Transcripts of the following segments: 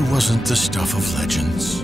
wasn't the stuff of legends.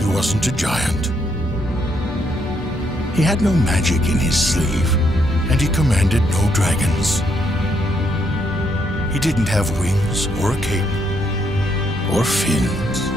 He wasn't a giant. He had no magic in his sleeve, and he commanded no dragons. He didn't have wings or a cape or fins.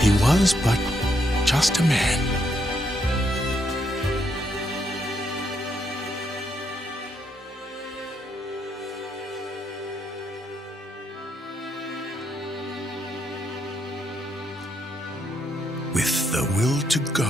He was but just a man. the will to go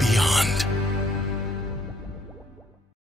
beyond.